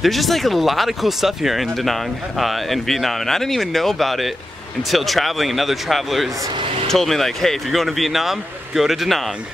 There's just like a lot of cool stuff here in Da Nang, uh, in Vietnam, and I didn't even know about it until traveling and other travelers told me like, hey, if you're going to Vietnam, go to Da Nang.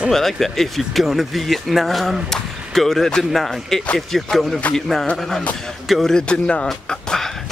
Oh, I like that. If you're going to Vietnam, go to Da Nang. If you're going to Vietnam, go to Da Nang. Ah, ah.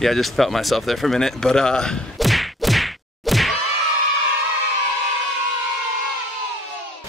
Yeah, I just felt myself there for a minute, but uh,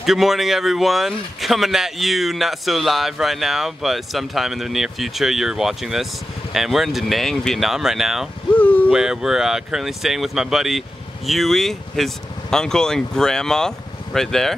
Good morning everyone. Coming at you not so live right now, but sometime in the near future you're watching this. And we're in Da Nang, Vietnam right now, Woo. where we're uh, currently staying with my buddy Yui, his uncle and grandma right there.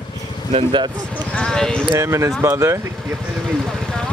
And then that's him and his mother.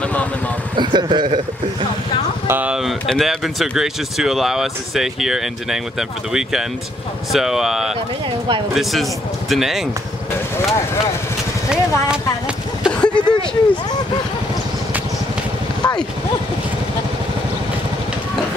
My mom and mom. um, and they have been so gracious to allow us to stay here in Da Nang with them for the weekend. So uh, this is Da Nang. Look at their shoes. Hi.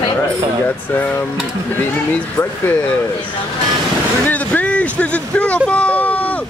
Alright, we got some Vietnamese breakfast. We're near the beach, this is beautiful!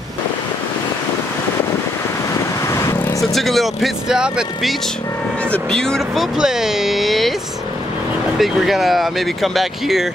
So took a little pit stop at the beach. This is a beautiful place. I think we're gonna maybe come back here,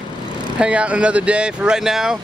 hang out another day. For right now,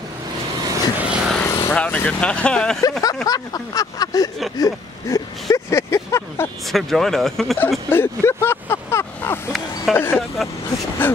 we're having a good time. so join us.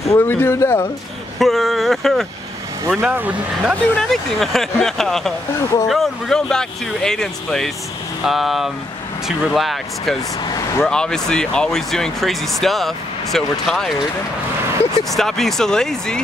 what are we doing now? We're we're not we're not doing anything right now. Well, we're going we're going back to Aiden's place um, to relax because we're obviously always doing crazy stuff, so we're tired. Stop being so lazy.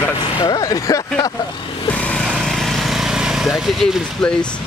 That's all right. Back at Aiden's place.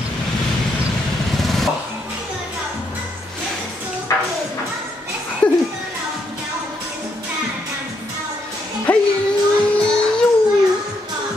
hey!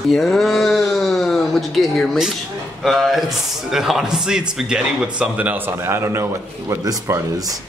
Yeah, what'd you get here, Mitch? Uh, it's honestly it's spaghetti with something else on it. I don't know what what this part is.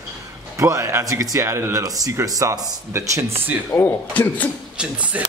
But as you can see, I added a little secret sauce, the chin su. Oh, chin su, chin su,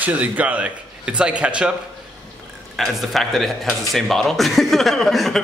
chili garlic. It's like ketchup, as the fact that it has the same bottle. but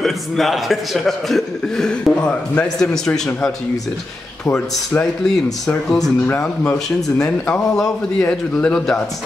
it's not. uh, nice demonstration of how to use it. Pour it slightly in circles and round motions, and then all over the edge with little dots.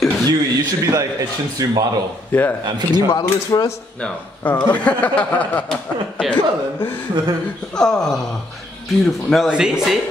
you, you should be like a chin su model. Yeah. Can you model this for us? No. Oh. Here. oh, beautiful. Now, like. See, see.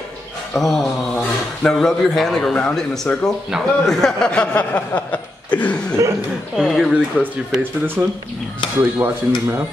Oh. Now rub your hand like around it in a circle. No. Can you get really close to your face for this one? Just like watching your mouth.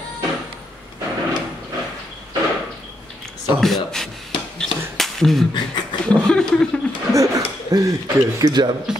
Suck oh. up. Good, good job.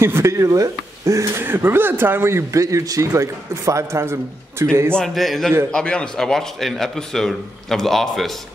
you bit your lip? Remember that time where you bit your cheek like five times in two in days? one day. And then, yeah. I'll be honest, I watched an episode of The Office,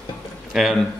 and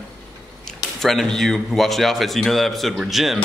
friend of you who watched The Office, you know that episode where Jim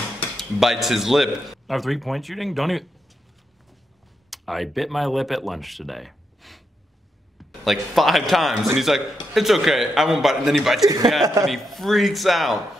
bites his lip. Our three point shooting? Don't even. I bit my lip at lunch today. Like five times, and he's like, "It's okay, I won't bite." And then he bites it again, and he freaks out.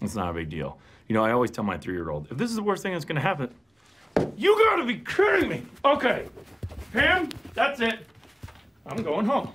It's not a big deal. You know, I always tell my three-year-old, if this is the worst thing that's gonna happen, you gotta be kidding me. Okay, Pam, that's it. I'm going home.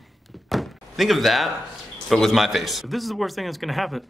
Think of that, but with my face. If this is the worst thing that's gonna happen,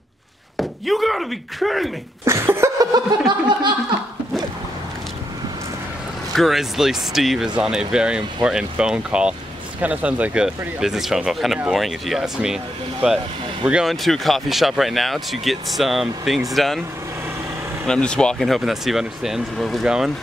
you gotta be kidding me. Grizzly Steve is on a very important phone call. This kind of sounds like a business phone call, kind of boring if you ask me. But we're going to a coffee shop right now to get some things done. And I'm just walking hoping that Steve understands where we're going.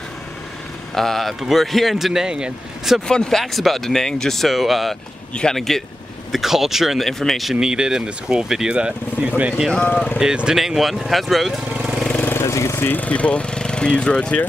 Uh, but we're here in Da Nang and some fun facts about Da Nang just so uh, you kind of get the culture and the information needed in this cool video that Steve's making is Da Nang 1 has roads. As you can see, people, we use roads here.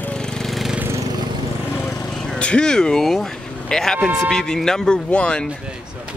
Two, it happens to be the number one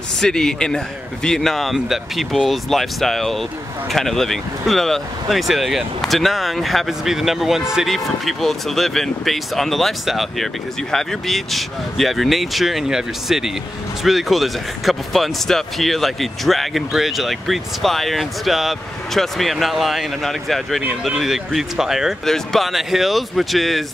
city in Vietnam that people's lifestyle kind of living. Let me say that again. Da Nang happens to be the number one city for people to live in based on the lifestyle here because you have your beach, you have your nature, and you have your city. It's really cool. There's a couple fun stuff here like a dragon bridge that like breathes fire and stuff. Trust me, I'm not lying, I'm not exaggerating, it literally like breathes fire. There's Bana Hills, which is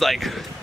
like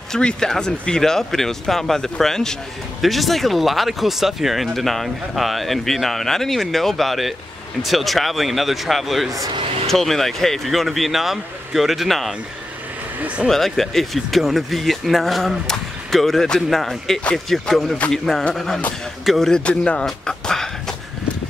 3,000 feet up and it was founded by the French. There's just like a lot of cool stuff here in Da Nang, uh, in Vietnam, and I didn't even know about it until traveling and other travelers told me like, hey, if you're going to Vietnam, go to Da Nang. Oh, I like that. If you're going to Vietnam, go to Da Nang. If you're going to Vietnam, go to Da Nang. Ah, ah.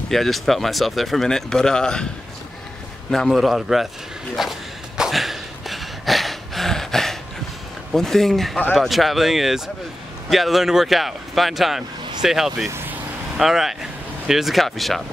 Yeah, I just felt myself there for a minute, but uh, now I'm a little out of breath. One thing about traveling is you gotta learn to work out, find time, stay healthy. All right, here's the coffee shop.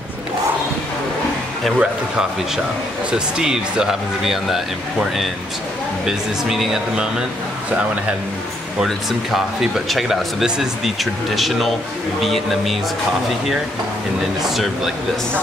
And we're at the coffee shop. So Steve still happens to be on that important business meeting at the moment. So I went ahead and ordered some coffee, but check it out. So this is the traditional Vietnamese coffee here, and then it's served like this.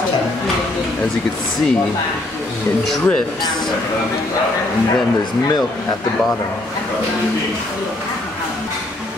As you can see, it drips, and then there's milk at the bottom.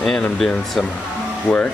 And I'm doing some work,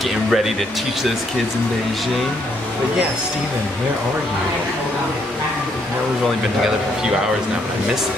getting ready to teach those kids in Beijing. But yeah, Steven, where are you? I know we've only been together for a few hours now, but I miss it.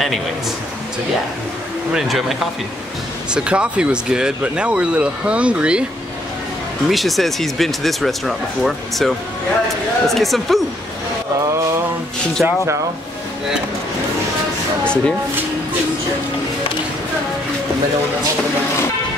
Anyways, so yeah, I'm gonna enjoy my coffee. So coffee was good, but now we're a little hungry. Misha says he's been to this restaurant before, so let's get some food. Oh, Xin chào. Sit here.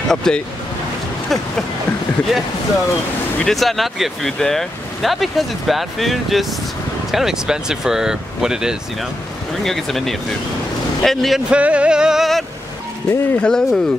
Update. yeah, so we decided not to get food there. Not because it's bad food, just it's kind of expensive for what it is, you know? We're gonna go get some Indian food. Indian food! Yay, hello.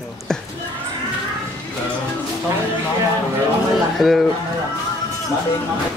Hello.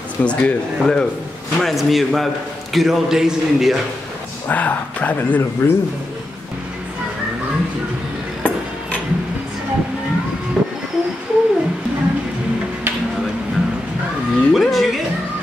Smells good. Hello. Reminds me of my good old days in India. Wow, private little room.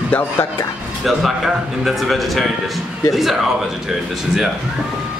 You get? Dal tadka. And that's a vegetarian dish. Yeah. These are all vegetarian dishes, yeah.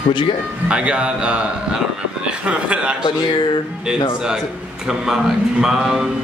What'd you get? I got, uh, I don't remember the name of it actually. Paneer. It's no, uh, is it- Kamal, Kamal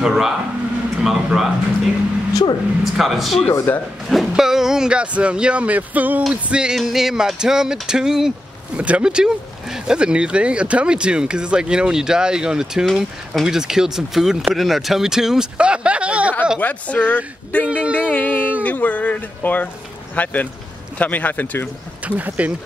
Para? Kamal Para, I think. sure. It's cottage cheese. We'll go with that. Boom, got some yummy food sitting in my tummy tomb. My tummy tomb? That's a new thing, a tummy tomb, because it's like, you know, when you die, you go in the tomb, and we just killed some food and put it in our tummy tombs. Oh my God, Webster. Ding, ding, ding. New word. Or hyphen. Tummy hyphen tomb. Tummy hyphen.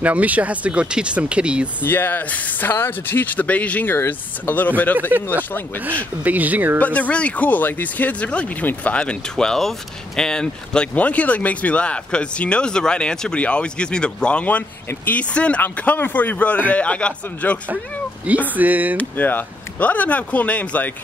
Now Misha has to go teach some kitties. Yes, time to teach the Beijingers a little bit of the English language. Beijingers. But they're really cool. Like these kids, they're like between five and twelve, and like one kid like makes me laugh because he knows the right answer, but he always gives me the wrong one. And Easton, I'm coming for you, bro. Today, I got some jokes for you. Eason. Yeah, a lot of them have cool names like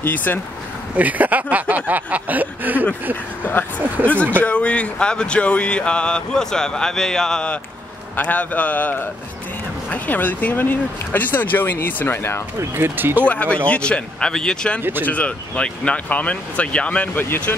Eason. There's a Joey. I have a Joey. Uh, who else do I have? I have a. Uh, I have. Uh, damn, I can't really think of any. I just know Joey and Easton right now. What a good teacher. Oh, I have a Yichen. I have a Yichen, which is a like not common. It's like Yamen, but Yichen.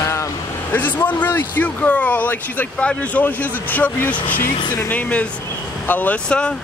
Um, there's this one really cute girl. Like she's like five years old. She has the chubbiest cheeks, and her name is Alyssa.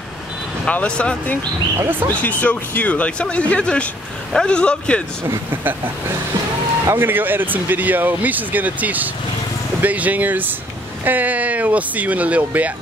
Alyssa, I think. Alyssa? But she's so cute. Like some of these kids are. I just love kids. I'm gonna go edit some video. Misha's gonna teach the Beijingers, and we'll see you in a little bit.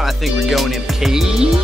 Now I think we're going in a cave.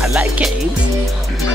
I like caves.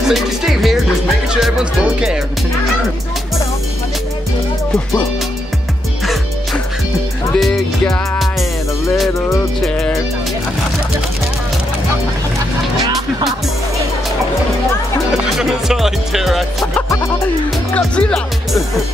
Safety Steve here, just making sure everyone's full of care. Big guy in a little chair. it's not like terrorizing. Godzilla!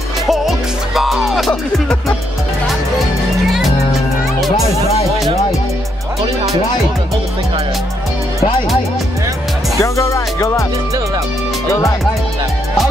Go left. Little left. Go left.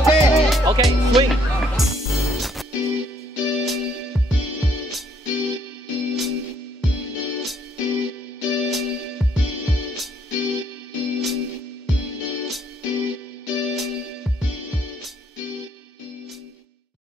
Okay. Okay, swing.